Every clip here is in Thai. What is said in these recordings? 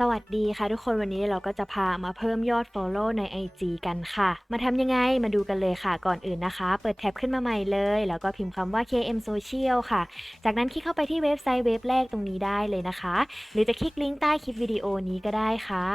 สวัสดีค่ะทุกคนวันนี้เราก็จะพามาเพิ่มยอด Follow ใน IG กันค่ะ มาทำยังไงมาดูกันเลยค่ะก่อนอื่นนะคะ เปิดแท็บขึ้นมาใหม่เลย แล้วก็พิมพ์คำว่า KM Social ค่ะ จากนั้นคลิกเข้าไปที่เว็บไซต์เว็บแรกตรงนี้ได้เลยนะคะ หรือจะคลิกลิงก์ใต้คลิปวิดีโอนี้ก็ได้ค่ะ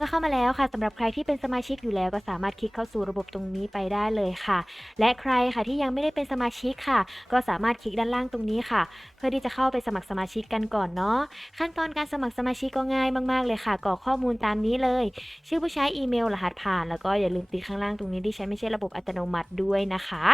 เมื่อเข้ามาแล้วค่ะสำหรับใครที่เป็นสมาชิกอยู่แล้วก็สามารถคลิกเข้าสู่ระบบตรงนี้ไปได้เลยค่ะ และใครค่ะที่ยังไม่ได้เป็นสมาชิกค่ะ ก็สามารถคลิกด้านล่างตรงนี้ค่ะ เพื่อที่จะเข้าไปสมัครสมาชิกกันก่อนเนาะขั้นตอนการสมัครสมาชิกก็ง่ายมากๆเลยค่ะกรอกข้อมูลตามนี้เลย ชื่อผู้ใช้อีเมลรหัสผ่าน แล้วก็อย่าลืมติดข้างล่างตรงนี้ที่ใช้ไม่ใช่ระบบอัตโนมัติด้วยนะคะ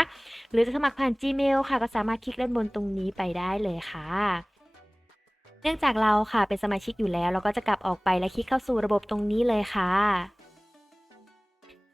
หรือจะสมัครผ่าน Gmail ค่ะ ก็สามารถคลิกด้านบนตรงนี้ไปได้เลยค่ะ เนื่องจากเราค่ะเป็นสมาชิกอยู่แล้ว เราก็จะกลับออกไปและคลิกเข้าสู่ระบบตรงนี้เลยค่ะ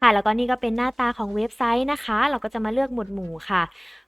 ค่ะ แล้วก็นี่ก็เป็นหน้าตาของเว็บไซต์นะคะ เราก็จะมาเลือกหมวดหมู่ค่ะ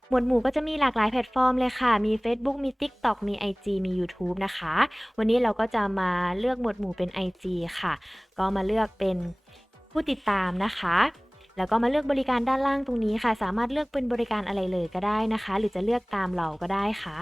หมวดหมู่ก็จะมีหลากหลายแพลตฟอร์มเลยค่ะ มี Facebook มี TikTok มี IG มี YouTube นะคะ วันนี้เราก็จะมาเลือกหมวดหมู่เป็น IG ค่ะ ก็มาเลือกเป็นผู้ติดตามนะคะ แล้วก็มาเลือกบริการด้านล่างตรงนี้ค่ะ สามารถเลือกเป็นบริการอะไรเลยก็ได้นะคะ หรือจะเลือกตามเราก็ได้ค่ะ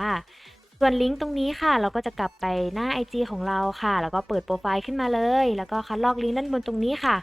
ส่วนลิงก์ตรงนี้ค่ะ เราก็จะกลับไปหน้า IG ของเราค่ะ แล้วก็เปิดโปรไฟล์ขึ้นมาเลย แล้วก็คัดลอกลิงก์ด้านบนตรงนี้ค่ะ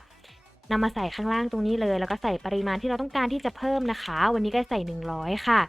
นำมาใส่ข้างล่างตรงนี้เลย แล้วก็ใส่ปริมาณที่เราต้องการที่จะเพิ่มนะคะ วันนี้ก็ใส่ 100 ค่ะ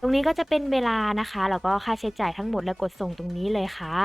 ตรงนี้ก็จะเป็นเวลานะคะ แล้วก็ค่าใช้จ่ายทั้งหมดแล้วกดส่งตรงนี้เลยค่ะ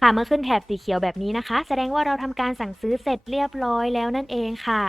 ค่ะเมื่อขึ้นแถบสีเขียวแบบนี้นะคะ แสดงว่าเราทำการสั่งซื้อเสร็จเรียบร้อยแล้วนั่นเองค่ะ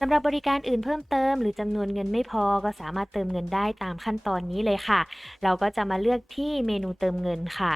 สำหรับบริการอื่นเพิ่มเติม หรือจำนวนเงินไม่พอก็สามารถเติมเงินได้ตามขั้นตอนนี้เลยค่ะ เราก็จะมาเลือกที่เมนูเติมเงินค่ะ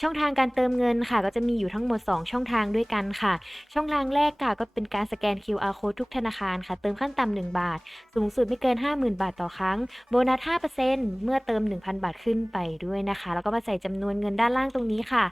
ช่องทางการเติมเงินค่ะ ก็จะมีอยู่ทั้งหมด 2 ช่องทางด้วยกันค่ะ ช่องทางแรกค่ะก็เป็นการสแกน QR code ทุกธนาคารค่ะ เติมขั้นต่ำ1บาท สูงสุดไม่เกิน 50,000 บาทต่อครั้ง โบนัส 5%เมื่อเติม 1,000 บาทขึ้นไปด้วยนะคะ แล้วก็มาใส่จำนวนเงินด้านล่างตรงนี้ค่ะ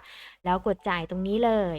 แล้วกดจ่ายตรงนี้เลย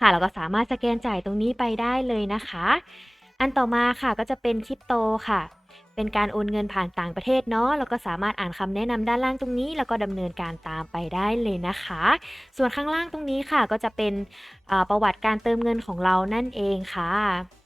ค่ะแล้วก็สามารถสแกนจ่ายตรงนี้ไปได้เลยนะคะ อันต่อมาค่ะก็จะเป็นคริปโตค่ะ เป็นการโอนเงินผ่านต่างประเทศเนาะแล้วก็สามารถอ่านคำแนะนำด้านล่างตรงนี้ แล้วก็ดำเนินการตามไปได้เลยนะคะ ส่วนข้างล่างตรงนี้ค่ะก็จะเป็นประวัติการเติมเงินของเรานั่นเองค่ะ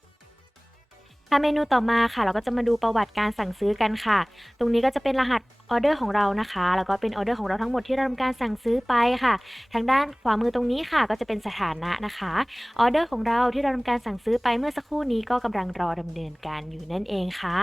ค่ะเมนูต่อมาค่ะ เราก็จะมาดูประวัติการสั่งซื้อกันค่ะ ตรงนี้ก็จะเป็นรหัสออเดอร์ของเรานะคะ แล้วก็เป็นออเดอร์ของเราทั้งหมดที่เราทำการสั่งซื้อไปค่ะ ทางด้านขวามือตรงนี้ค่ะ ก็จะเป็นสถานะนะคะออเดอร์ของเราที่เราทำการสั่งซื้อไปเมื่อสักครู่นี้ก็กำลังรอดำเนินการอยู่นั่นเองค่ะ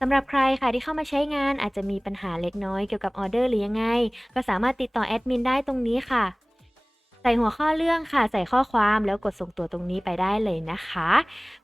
สำหรับใครค่ะที่เข้ามาใช้งานอาจจะมีปัญหาเล็กน้อยเกี่ยวกับออเดอร์หรือยังไง ก็สามารถติดต่อแอดมินได้ตรงนี้ค่ะ ใส่หัวข้อเรื่องค่ะ ใส่ข้อความแล้วกดส่งตัวตรงนี้ไปได้เลยนะคะ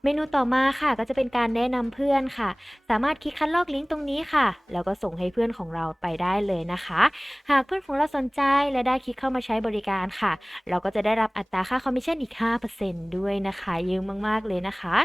เมนูต่อมาค่ะก็จะเป็นการแนะนำเพื่อนค่ะ สามารถคลิกคัดลอกลิงก์ตรงนี้ค่ะ แล้วก็ส่งให้เพื่อนของเราไปได้เลยนะคะ หากเพื่อนของเราสนใจและได้คลิกเข้ามาใช้บริการค่ะ เราก็จะได้รับอัตราค่าคอมมิชชั่นอีก 5%ด้วยนะคะเยอะมากๆเลยนะคะ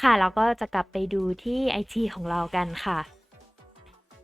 ค่ะเราก็จะกลับไปดูที่ IG ของเรากันค่ะ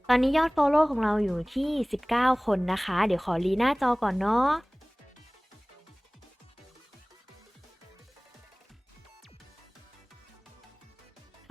ตอนนี้ยอด Follow ของเราอยู่ที่ 19 คนนะคะ เดี๋ยวขอรีหน้าจอก่อนเนาะ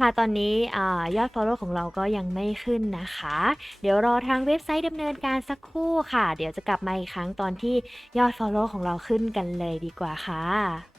ค่ะตอนนี้อยอด Follow ของเราก็ยังไม่ขึ้นนะคะ เดี๋ยวรอทางเว็บไซต์ดำเนินการสักครู่ค่ะ เดี๋ยวจะกลับมาอีกครั้งตอนที่ยอด Follow ของเราขึ้นกันเลยดีกว่าค่ะ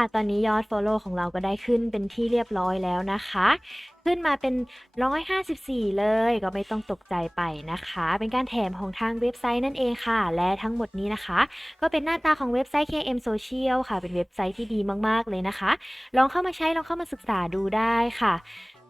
ค่ะ ตอนนี้ยอด Follow ของเราก็ได้ขึ้นเป็นที่เรียบร้อยแล้วนะคะ ขึ้นมาเป็น 154 เลยก็ไม่ต้องตกใจไปนะคะ เป็นการแถมของทางเว็บไซต์นั่นเองค่ะ และทั้งหมดนี้นะคะ ก็เป็นหน้าตาของเว็บไซต์ KM Social ค่ะ เป็นเว็บไซต์ที่ดีมากๆเลยนะคะ ลองเข้ามาใช้ลองเข้ามาศึกษาดูได้ค่ะ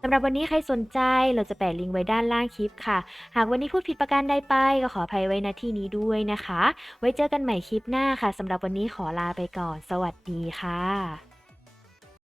สำหรับวันนี้ใครสนใจเราจะแปะลิงก์ไว้ด้านล่างคลิปค่ะ หากวันนี้พูดผิดประการใดไปก็ขออภัยไว้ณที่นี้ด้วยนะคะ ไว้เจอกันใหม่คลิปหน้าค่ะสำหรับวันนี้ขอลาไปก่อน สวัสดีค่ะ